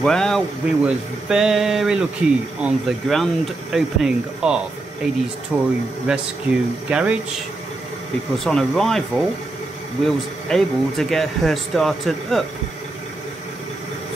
Well, we was very lucky on the grand opening of Ady's Toy Rescue Garage because on arrival we was able to get her started up.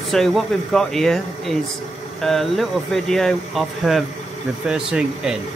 So what we've got here is a little video of her reversing in.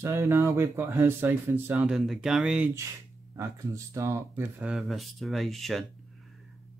So now we've got her safe and sound in the garage, I can start with her restoration.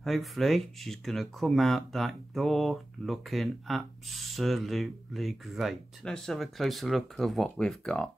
Hopefully she's going to come out that door looking absolutely great. Let's have a closer look of what we've got.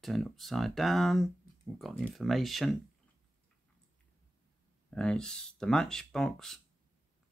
Turn upside down, we've got the information. And it's the Matchbox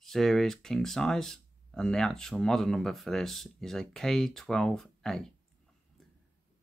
series king size and the actual model number for this is a K12A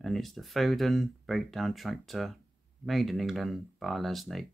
and it's the Foden breakdown tractor made in England by Lesney.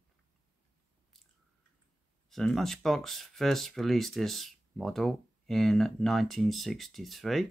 So Matchbox first released this model in 1963,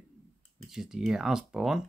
which is the year I was born,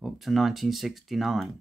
up to 1969.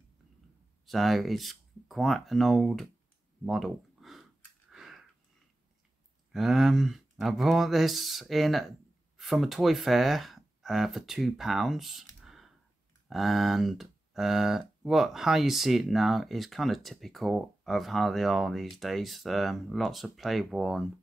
So it's quite an old model. Um, I bought this in from a toy fair uh, for two pounds and uh, what how you see it now is kind of typical of how they are these days. Um, lots of play worn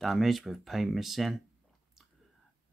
damage with paint missing,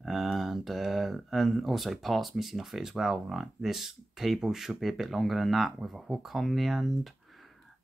and uh, and also parts missing off it as well. Like this cable should be a bit longer than that with a hook on the end.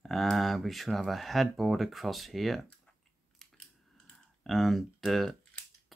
Uh, we should have a headboard across here, and the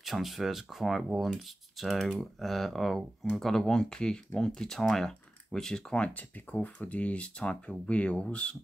transfers are quite worn so, uh, oh, we've got a wonky, wonky tyre, which is quite typical for these type of wheels.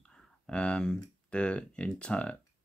Um, the in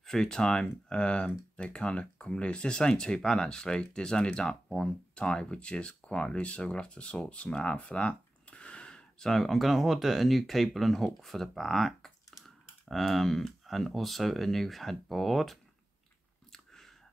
through time, um, they kind of come loose. This ain't too bad actually. There's only that one tie which is quite loose, so we'll have to sort something out for that. So I'm going to order a new cable and hook for the back, um, and also a new headboard.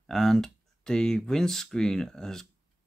And the windscreen has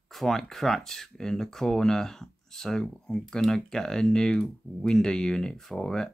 quite cracked in the corner so I'm gonna get a new window unit for it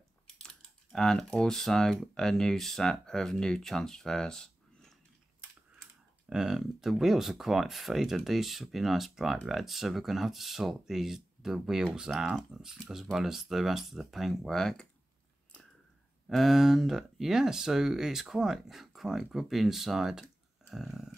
and also a new set of new transfers. Um, the wheels are quite faded. These should be nice bright red so we're gonna have to sort these the wheels out as well as the rest of the paintwork. And yeah so it's quite quite grubby inside. Uh,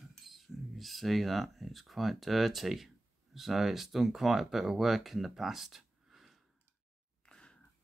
you see that it's quite dirty. So it's done quite a bit of work in the past.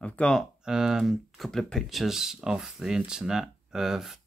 I've got um, a couple of pictures off the internet of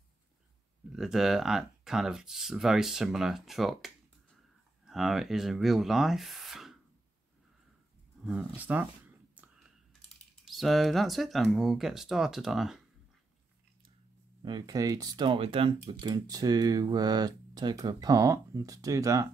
the, the kind of very similar truck. How it is in real life. That's that. So that's it then we'll get started on it. Okay to start with then we're going to uh, take her apart and to do that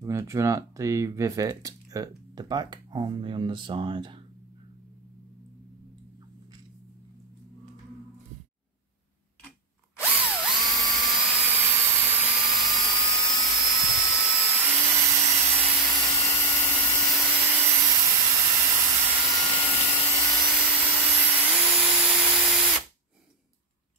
we're going to drill out the rivet at the back on the underside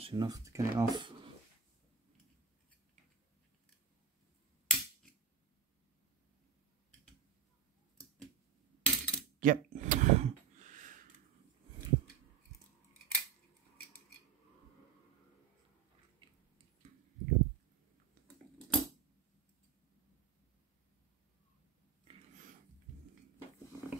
that's enough to get it off. Yep.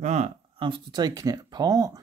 Right, after taking it apart,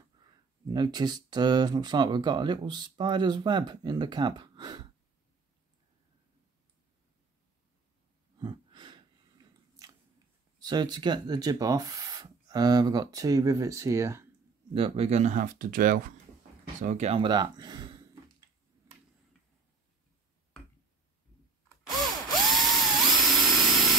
noticed uh, looks like we've got a little spider's web in the cab. So to get the jib off, uh, we've got two rivets here that we're going to have to drill. So I'll get on with that.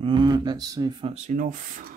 Right, let's see if that's enough.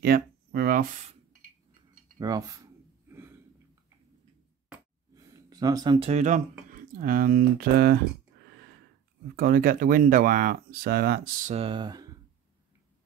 Yep, we're off. We're off. So that's them two done. And uh, we've got to get the window out. So that's uh,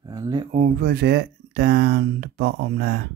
a little rivet down the bottom there.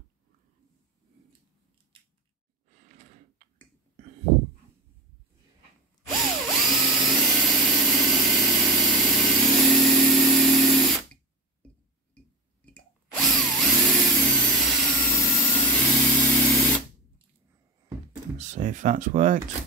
Let's see if that's worked.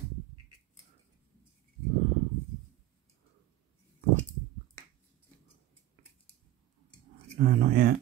No, not yet.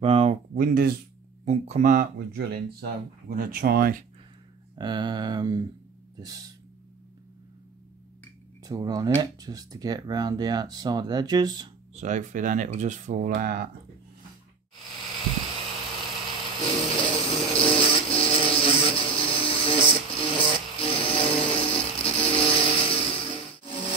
Well, windows won't come out with drilling, so I'm going to try um, this tool on it just to get round the outside edges. So hopefully then it will just fall out.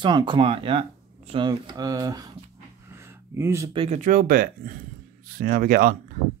Starting to come out yet. So, uh, use a bigger drill bit. See how we get on.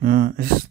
Uh, it's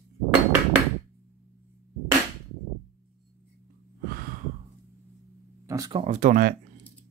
That's got to have done it.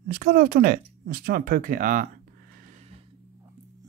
It's got to have done it. Let's try poking it out.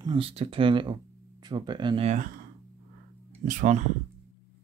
I'll stick a little drill bit in here. This one.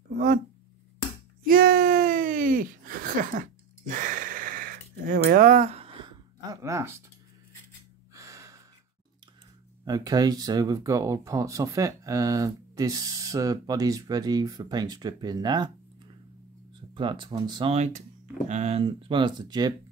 Come on. Yay! there we are. At last. Okay, so we've got all parts off it. Uh, this uh, body's ready for paint stripping now. So put that to one side. And as well as the jib,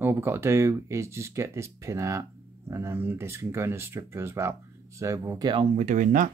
all we've got to do is just get this pin out and then this can go in the stripper as well. So we'll get on with doing that.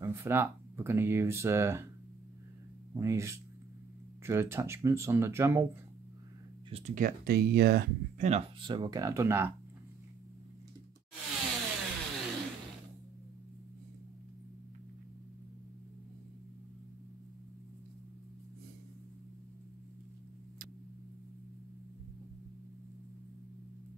And for that we're going to use uh, one of these drill attachments on the Dremel just to get the uh, pin off. So we'll get that done now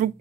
Oh,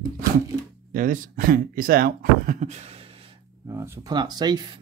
there it is. it's out. right, so put that safe.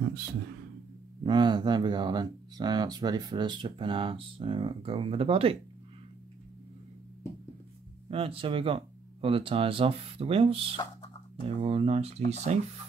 That's uh, right. There we go then. So that's ready for the stripping now. So going with the body. Right, so we've got all the tyres off the wheels. They're all nicely safe.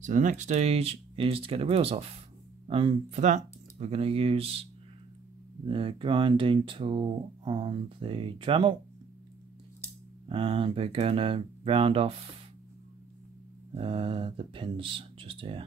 So the next stage is to get the wheels off. And for that, we're going to use the grinding tool on the Dremel and we're going to round off uh, the pins just here.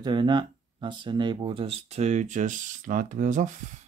Doing that, that's enabled us to just slide the wheels off.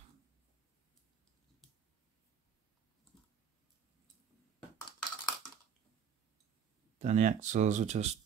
Then the axles will just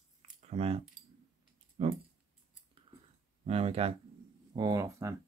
come out. Oh, there we go, all off then.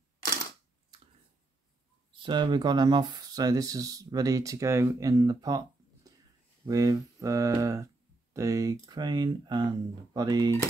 So we've got them off, so this is ready to go in the pot with uh, the crane and body.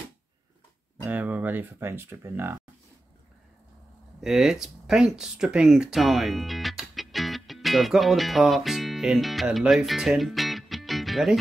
There, we're ready for paint stripping now. It's paint stripping time. So I've got all the parts in a loaf tin ready.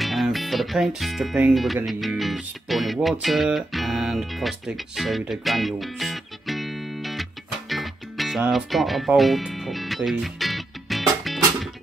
And for the paint stripping, we're going to use boiling water and caustic soda granules. So I've got a bowl to put the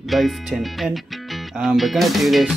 loaf tin in. And we're going to do this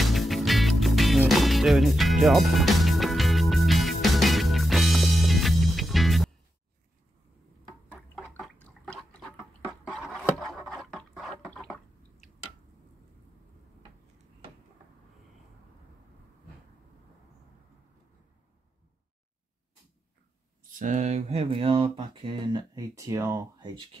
ATR HQ.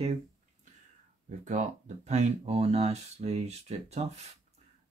We've got the paint all nicely stripped off.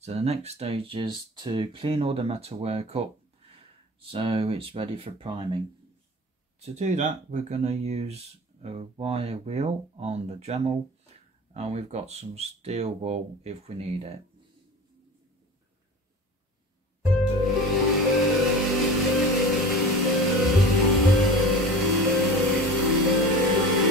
So the next stage is to clean all the metalwork up so it's ready for priming. To do that we're going to use a wire wheel on the Dremel and we've got some steel wool if we need it.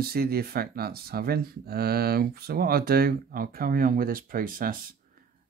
Can see the effect that's having. Um, so what I'll do, I'll carry on with this process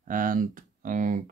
and I'll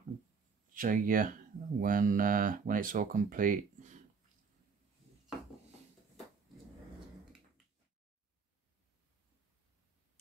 show you when uh, when it's all complete.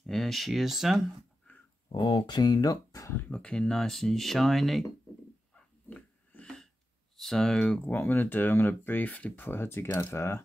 Here she is then, all cleaned up, looking nice and shiny. So what I'm going to do, I'm going to briefly put her together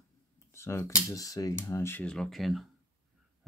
so we can just see how she's looking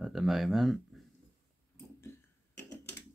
at the moment.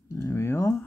There we are.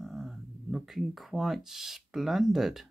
Uh, looking quite splendid.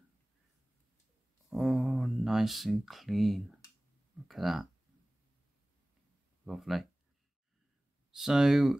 Oh nice and clean. Look at that. Lovely. So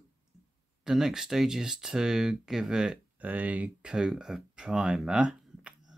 the next stage is to give it a coat of primer.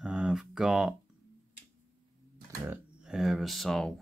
I've got the aerosol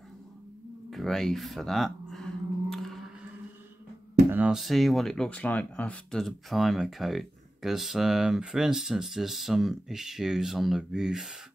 grey for that. And I'll see what it looks like after the primer coat because um, for instance there's some issues on the roof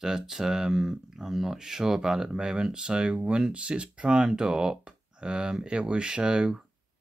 that um, I'm not sure about at the moment. So once it's primed up um, it will show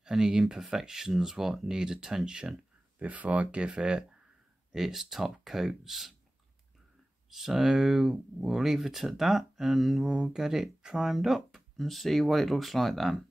any imperfections what need attention before I give it its top coats so we'll leave it at that and we'll get it primed up and see what it looks like then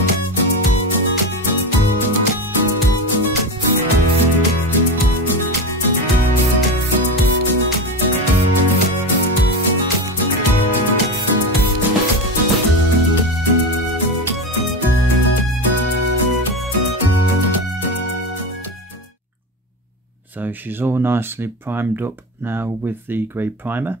she's all nicely primed up now with the grey primer.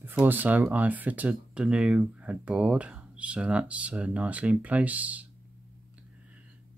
Before so I fitted the new headboard so that's uh, nicely in place.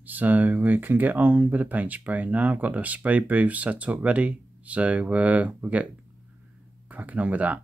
So we can get on with the paint spray now. I've got the spray booth set up ready so uh, we'll get cracking on with that.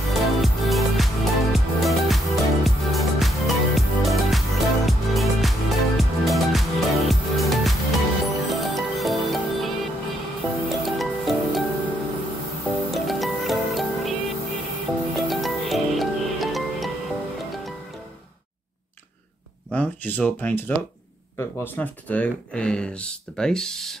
Well, she's all painted up, but what's left to do is the base.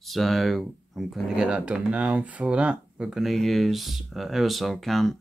So I'm going to get that done now. For that, we're going to use uh, aerosol can,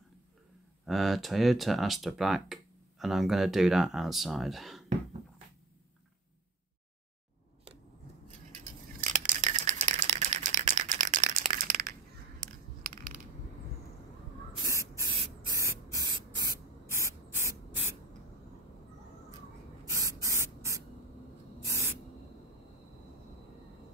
uh, Toyota Astra Black, and I'm going to do that outside.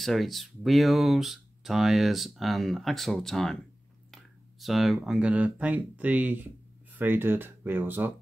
So it's wheels, tyres and axle time. So I'm going to paint the faded wheels up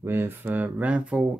with uh,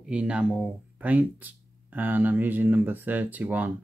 enamel paint and I'm using number 31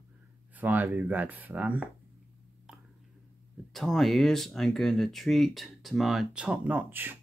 fiery red for them. The tyres I'm going to treat to my top notch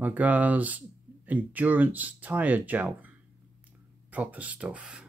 Meguiar's endurance tyre gel proper stuff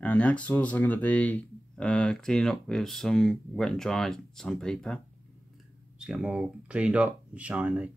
and the axles I'm going to be uh, cleaning up with some wet and dry sandpaper. To get them all cleaned up and shiny.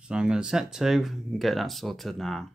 So I'm going to set to and get that sorted now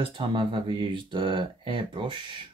first time I've ever used uh, airbrush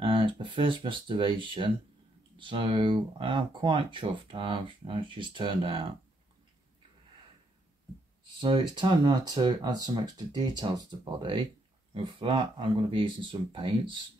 and it's my first restoration so I'm quite chuffed how, how she's turned out. So it's time now to add some extra details to the body. And for that I'm going to be using some paints.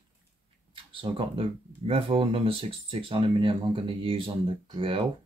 So I've got the Revell number 66 aluminium I'm going to use on the grill.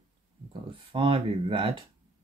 I've got the fiery red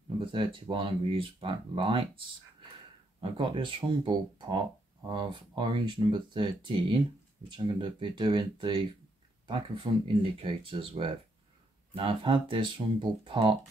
number 31 I'm going to use black lights I've got this Humbrol pot of orange number 13 which I'm going to be doing the back and front indicators with. Now I've had this Humbrol pot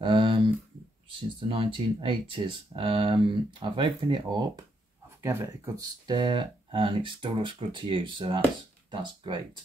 um, since the 1980s um, I've opened it up I've given it a good stir and it still looks good to use so that's that's great.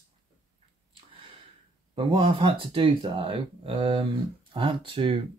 But what I've had to do though um, I had to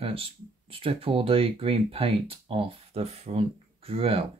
uh, strip all the green paint off the front grille.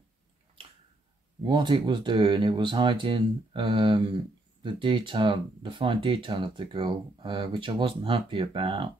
What it was doing, it was hiding um, the detail, the fine detail of the grille, uh, which I wasn't happy about.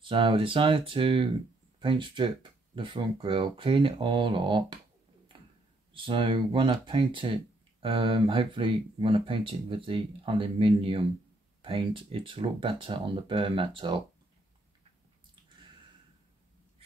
So I decided to paint strip the front grille, clean it all up. So when I paint it, um, hopefully when I paint it with the aluminium paint, it'll look better on the bare metal.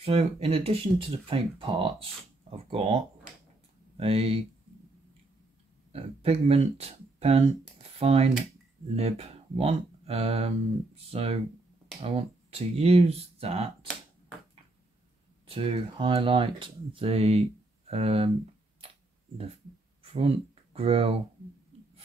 So in addition to the paint parts, I've got a, a pigment pen fine nib one. Um, so I want to use that to highlight the um, the front grille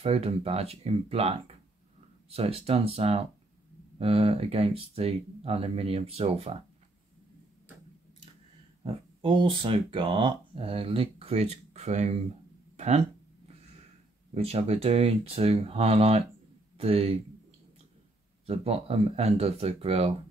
Foden badge in black so it stands out uh, against the aluminium silver also got a liquid chrome pen which I'll be doing to highlight the the bottom end of the grill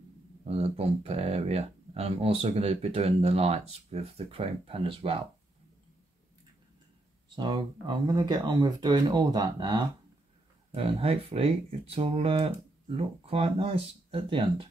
and the bumper area. And I'm also going to be doing the lights with the chrome pen as well. So I'm going to get on with doing all that now and hopefully it'll uh, look quite nice at the end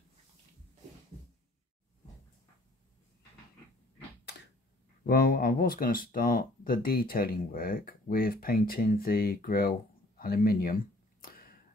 Well, I was going to start the detailing work with painting the grill aluminium,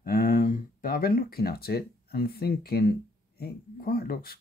um, but I've been looking at it and thinking it quite looks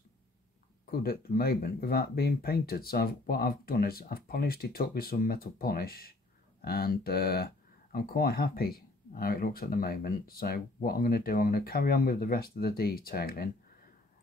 good at the moment without being painted. So I've, what I've done is I've polished it up with some metal polish and uh, I'm quite happy how it looks at the moment. So what I'm going to do, I'm going to carry on with the rest of the detailing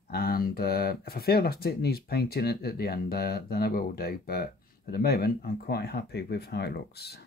and uh, if I feel like it needs painting at, at the end uh, then I will do but at the moment I'm quite happy with how it looks.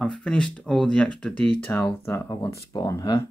I've finished all the extra detail that I wanted to put on her.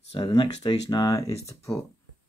So the next stage now is to put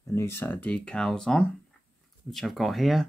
a new set of decals on, which I've got here.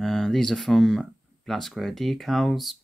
Uh, these are from Black Square Decals.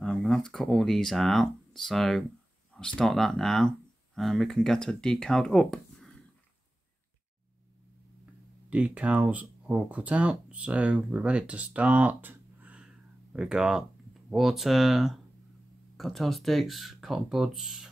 I'm going to have to cut all these out. So I'll start that now and we can get her decaled up. Decals all cut out, so we're ready to start. We got water, cocktail sticks, cotton buds,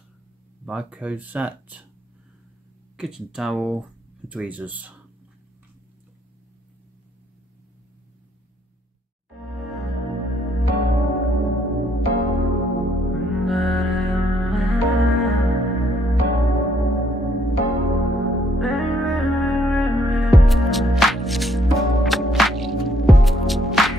barcode set, kitchen towel, and tweezers.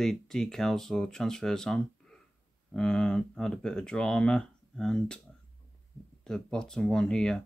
The decals or transfers on. Uh, had a bit of drama and the bottom one here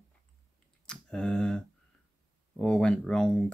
uh, all went wrong.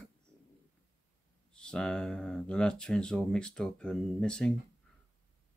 So the lettering's all mixed up and missing.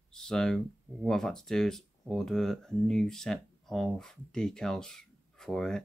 So what I've had to do is order a new set of decals for it.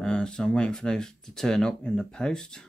Uh, so I'm waiting for those to turn up in the post.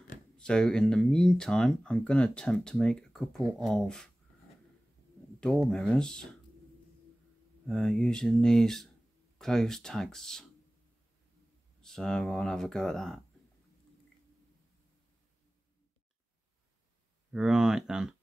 So in the meantime, I'm going to attempt to make a couple of door mirrors uh, using these closed tags. So I'll have a go at that. Right then.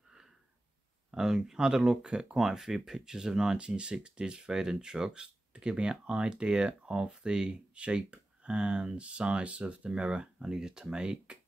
I had a look at quite a few pictures of 1960s Foden trucks to give me an idea of the shape and size of the mirror I needed to make.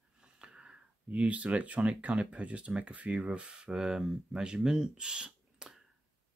Used electronic caliper just to make a few rough um, measurements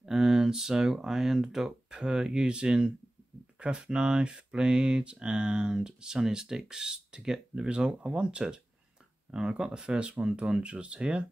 and so I ended up uh, using craft knife, blades and sanding sticks to get the result I wanted. And I got the first one done just here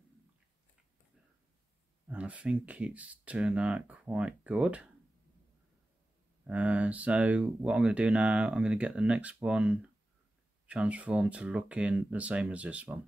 and I think it's turned out quite good. Uh, so what I'm going to do now, I'm going to get the next one transformed to looking the same as this one.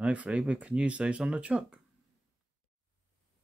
Hopefully we can use those on the truck.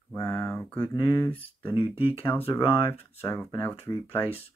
Well, good news, the new decals arrived, so I've been able to replace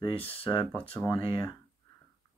this uh, bottom one here,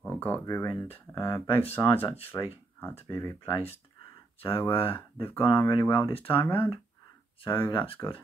what got ruined. Uh, both sides actually had to be replaced, so uh, they've gone on really well this time round, so that's good.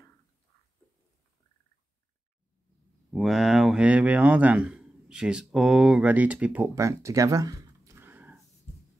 Well, here we are then. She's all ready to be put back together.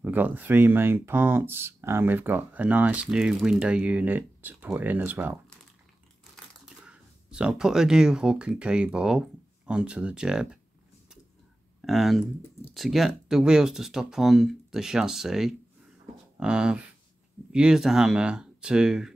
We've got the three main parts and we've got a nice new window unit to put in as well. So I'll put a new hook and cable onto the jib and to get the wheels to stop on the chassis I've used a hammer to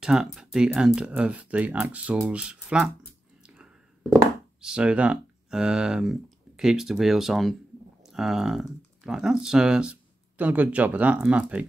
tap the end of the axles flat so that um, keeps the wheels on uh, like that so it's done a good job of that I'm happy.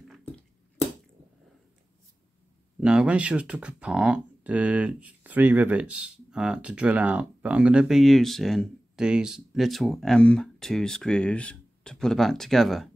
Now when she was took apart the three rivets uh, to drill out but I'm going to be using these little M2 screws to put it back together.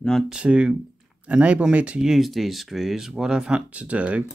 Now to enable me to use these screws what I've had to do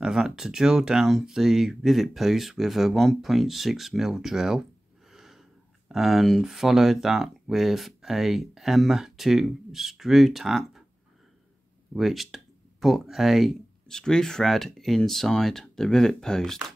I've had to drill down the rivet post with a 1.6 mil drill and followed that with a M2 screw tap which put a screw thread inside the rivet post.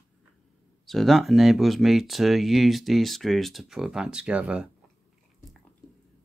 So that enables me to use these screws to put it back together.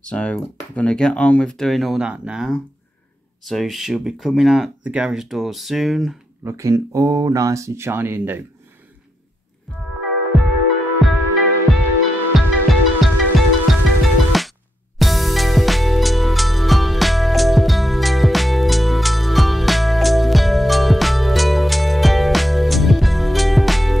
So I'm going to get on with doing all that now. So she'll be coming out the garage door soon looking all nice and shiny and new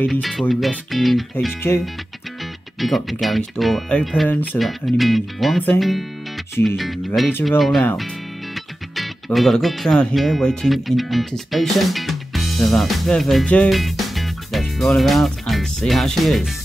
Ady's Toy Rescue HQ. We got the garage door open, so that only means one thing. She's ready to roll out. But we've got a good crowd here waiting in anticipation. So without further ado, let's roll her out and see how she is.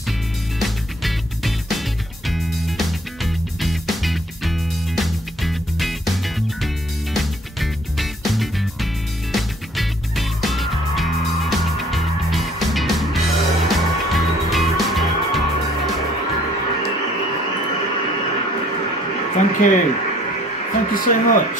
So much.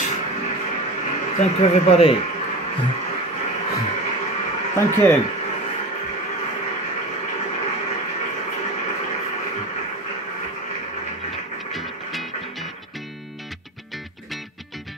Thank you, everybody. Thank you.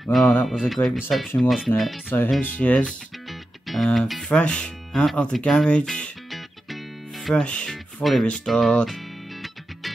Well, that was a great reception, wasn't it? So here she is, uh, fresh out of the garage, fresh, fully restored,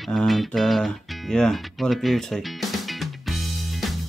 and uh, yeah, what a beauty.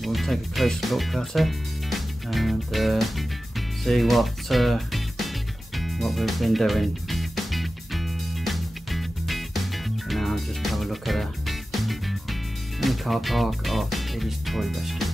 We'll take a closer look at her and uh, see what uh, what we've been doing. Now just have a look at her in the car park of Ady's Toy Rescue.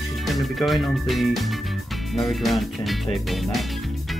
she's going to be going on the merry-go-round turntable next.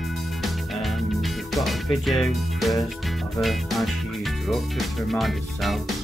Um, we've got a video first of her how she used to look, just to remind ourselves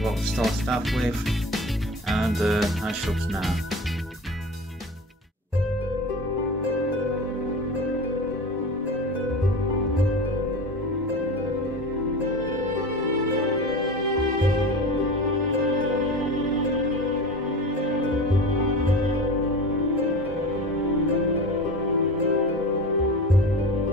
what we started off with and uh, how she looks now.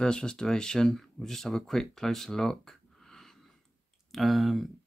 First restoration. We'll just have a quick closer look. Um,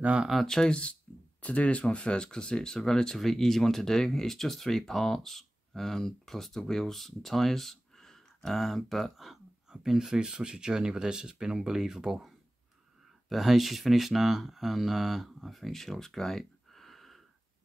now I chose to do this one first because it's a relatively easy one to do. It's just three parts um, plus the wheels and tyres. Um, but I've been through such a journey with this, it's been unbelievable. But hey, she's finished now and uh, I think she looks great.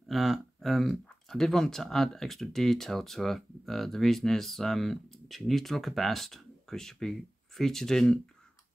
Now, um, I did want to add extra detail to her. Uh, the reason is um, she needs to look her best because she'll be featured in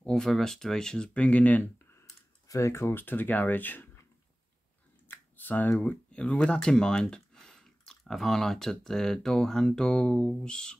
all the restorations, bringing in vehicles to the garage. So with that in mind, I've highlighted the door handles,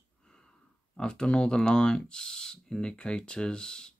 I've done all the lights, indicators,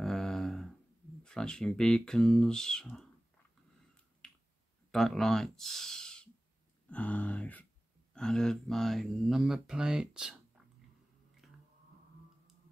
uh, flashing beacons, backlights, I've added my number plate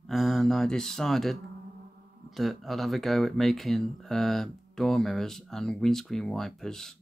and I decided that I'd have a go at making uh, door mirrors and windscreen wipers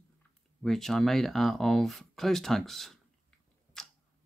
which I made out of clothes tags.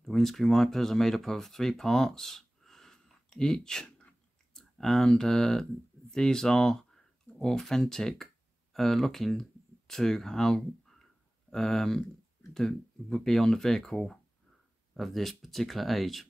The windscreen wipers are made up of three parts each and uh, these are authentic uh, looking to how um, the, would be on the vehicle of this particular age.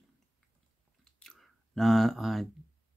Now I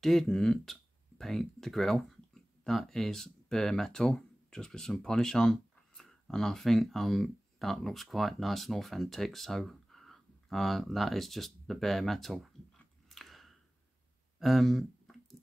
didn't paint the grill, that is bare metal, just with some polish on, and I think um, that looks quite nice and authentic, so uh, that is just the bare metal. Um,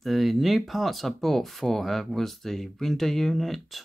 the new parts I bought for her was the window unit,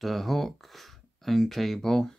the hook and cable,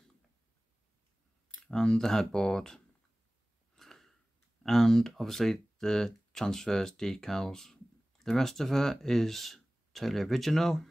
and the headboard and obviously the transfers decals. The rest of her is totally original.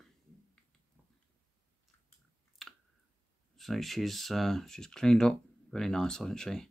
So she's uh, she's cleaned up really nice hasn't she?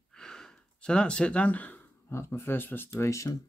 So that's it then. That's my first restoration.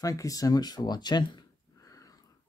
Thank you so much for watching.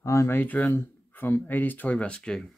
I'm adrian from Ady's toy rescue.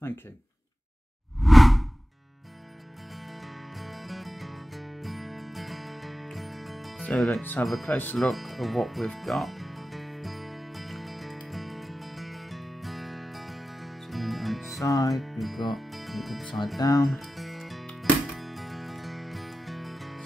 Thank you So let's have a closer look at what we've got. So inside we've got the upside down.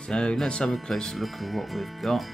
So let's have a closer look at what we've got.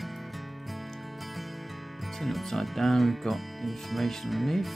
Tin upside down, we've got information underneath.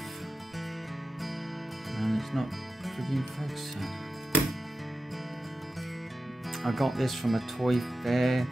And it's not freaking focusing. I got this from a toy fair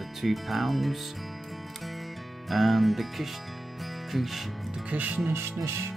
for two pounds. And the kish, kish, the kishnishness.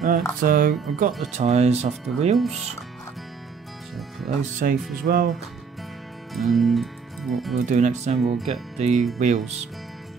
Right, so I've got the tyres off the wheels, so put those safe as well and what we'll do next time we'll get the wheels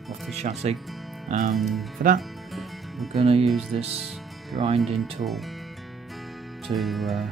off the chassis and for that we're going to use this grinding tool to, uh,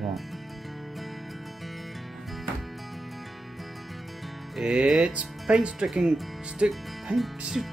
what? It's paint stricken stick paint stick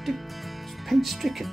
paint stricken.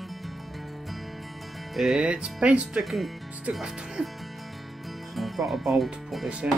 It's paint stricken stick. I've got a bowl to put this in.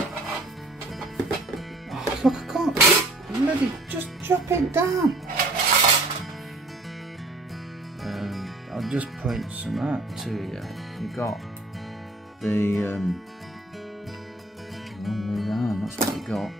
Bloody just drop it down. Um, I'll just point some out to you. You got the um, way. That's what you got.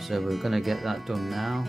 So we're going to get that done now.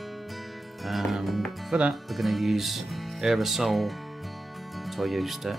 Um, for that, we're going to use aerosol Toyota.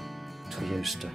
Toyota.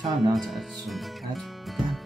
Time now to add some add again.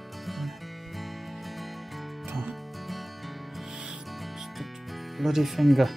Oh. Bloody finger.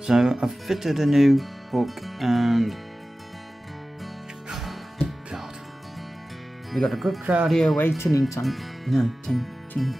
So I've fitted a new hook and God. We got a good crowd here waiting in time. No, ting, ting.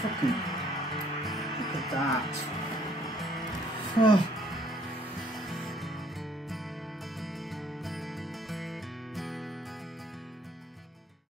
Fucking